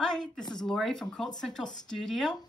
Hi, this is Lori from Quilt Central Studio.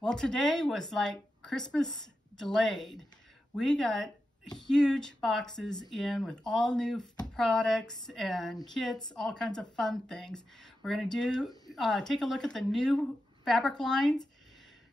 Well, today was like Christmas delayed. We got huge boxes in with all new products and kits, all kinds of fun things. We're gonna do, uh, take a look at the new fabric lines,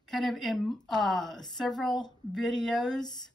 kind of in uh, several videos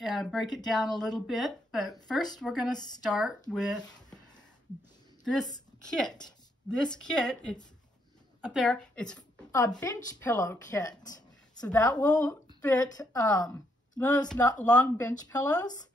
and break it down a little bit. But first we're gonna start with this kit. This kit, it's up there, it's a bench pillow kit. So that will fit um, those long bench pillows.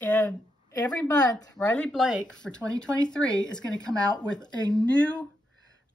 And every month, Riley Blake for 2023 is going to come out with a new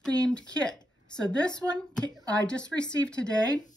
themed kit. So this one I just received today.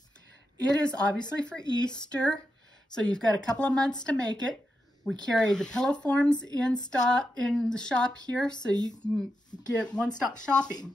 It is obviously for Easter. So you've got a couple of months to make it. We carry the pillow forms in stock in the shop here so you can get one-stop shopping.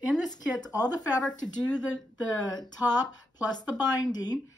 In this kit, all the fabric to do the, the top plus the binding.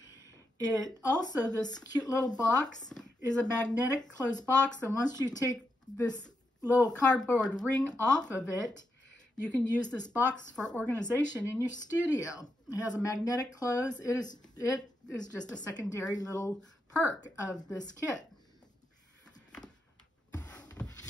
It also, this cute little box is a magnetic closed box. And once you take this little cardboard ring off of it, you can use this box for organization in your studio. It has a magnetic close. It is, it is just a secondary little perk of this kit.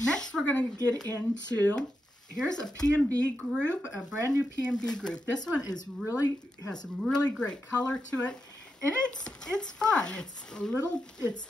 Next, we're going to get into here's a P&B group, a brand new P&B group. This one is really, has some really great color to it. And it's, it's fun. It's a little, it's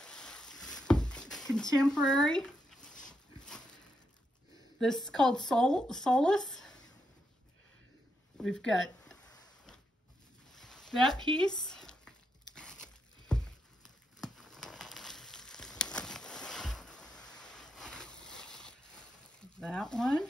contemporary. This is called Sol Solace. We've got that piece. That one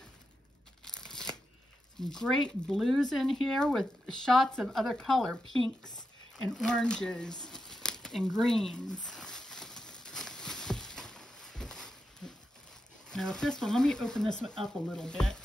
great blues in here with shots of other color, pinks and oranges and greens. Now with this one, let me open this one up a little bit.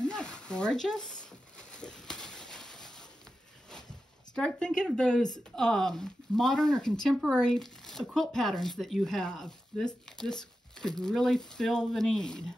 Isn't that gorgeous? Start thinking of those um, modern or contemporary quilt patterns that you have. This, this could really fill the need.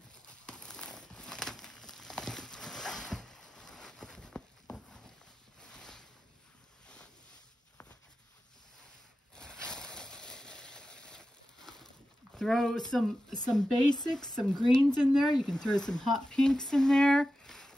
Throw some, some basics, some greens in there. You can throw some hot pinks in there,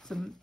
some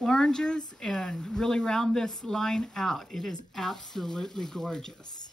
oranges, and really round this line out. It is absolutely gorgeous.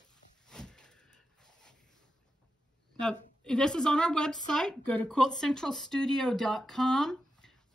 Now, this is on our website. Go to quiltcentralstudio.com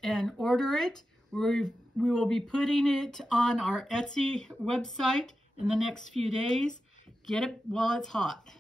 and order it. We, we will be putting it on our Etsy website in the next few days. Get it while it's hot.